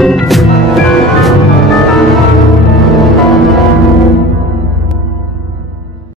Thank you.